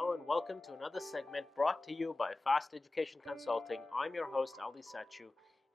Hello and welcome to another segment brought to you by Fast Education Consulting. I'm your host Ali Satchu,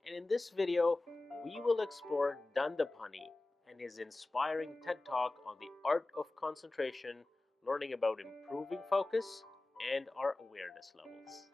and in this video, we will explore Dandapani and his inspiring TED Talk on the art of concentration, learning about improving focus and our awareness levels.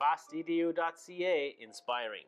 fastedu.ca inspiring.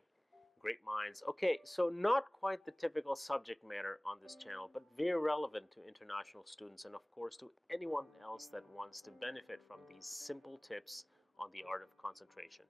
Great minds. Okay so not quite the typical subject matter on this channel but very relevant to international students and of course to anyone else that wants to benefit from these simple tips on the art of concentration.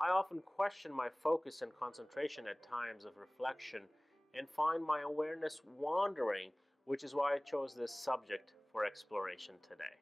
I often question my focus and concentration at times of reflection and find my awareness wandering which is why i chose this subject for exploration today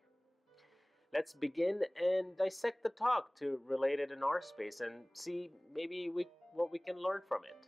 let's begin and dissect the talk to relate it in our space and see maybe we, what we can learn from it.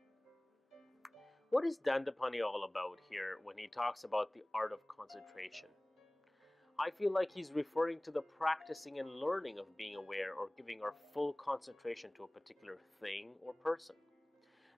What is Dandapani all about here when he talks about the art of concentration? I feel like he's referring to the practicing and learning of being aware or giving our full concentration to a particular thing or person.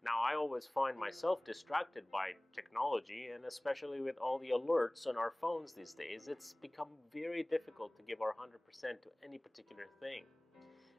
Now, I always find myself distracted by technology, and especially with all the alerts on our phones these days, it's become very difficult to give our 100% to any particular thing.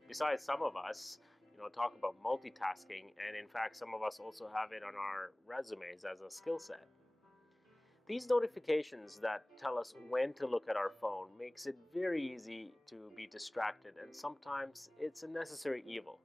Besides, some of us, you know, talk about multitasking, and in fact, some of us also have it on our resumes as a skill set. These notifications that tell us when to look at our phone makes it very easy to be distracted, and sometimes it's a necessary evil.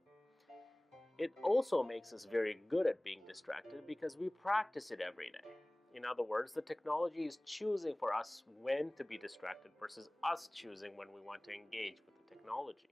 It also makes us very good at being distracted because we practice it every day. In other words, the technology is choosing for us when to be distracted versus us choosing when we want to engage with the technology.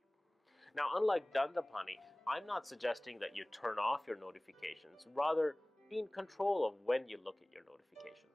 Now, unlike Dandapani, I'm not suggesting that you turn off your notifications, rather, be in control of when you look at your notification.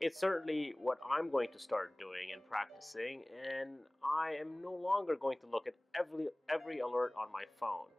It's certainly what I'm going to start doing and practicing, and I am no longer going to look at every, every alert on my phone.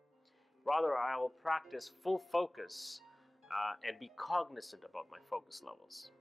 Rather, I will practice full focus uh, and be cognizant about my focus levels.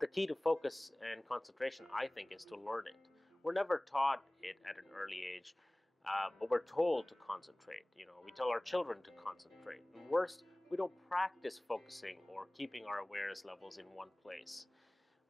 The key to focus and concentration, I think, is to learn it. We're never taught it at an early age, uh, but we're told to concentrate. You know, we tell our children to concentrate. And worst, we don't practice focusing or keeping our awareness levels in one place.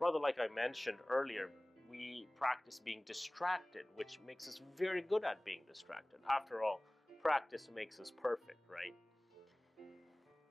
Rather, like I mentioned earlier, we practice being distracted, which makes us very good at being distracted. After all, practice makes us perfect, right?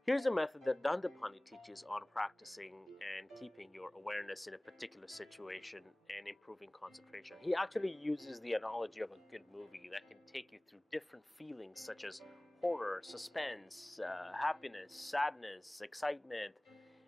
Here's a method that Dandapani teaches on practicing and keeping your awareness in a particular situation and improving concentration. He actually uses the analogy of a good movie that can take you through different feelings such as horror, suspense, uh, happiness, sadness, excitement.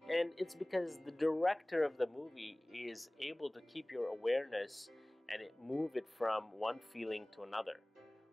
And it's because the director of the movie is able to keep your awareness and move it from one feeling to another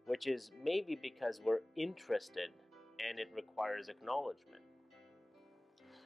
which is maybe because we're interested and it requires acknowledgement.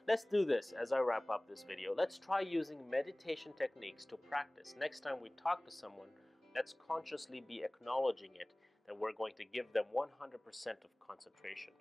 Let's do this as I wrap up this video. Let's try using meditation techniques to practice. Next time we talk to someone, let's consciously be acknowledging it that we're going to give them 100% of concentration.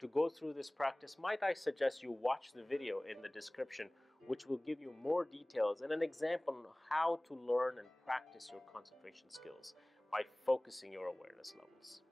To go through this practice, might I suggest you watch the video in the description which will give you more details and an example on how to learn and practice your concentration skills by focusing your awareness levels.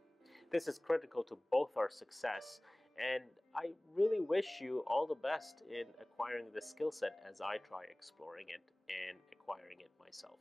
This is critical to both our success and I really wish you all the best in acquiring this skill set as I try exploring it and acquiring it myself.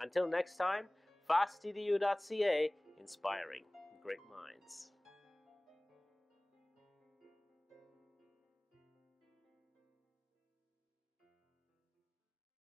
Until next time, fastedu.ca, inspiring great minds.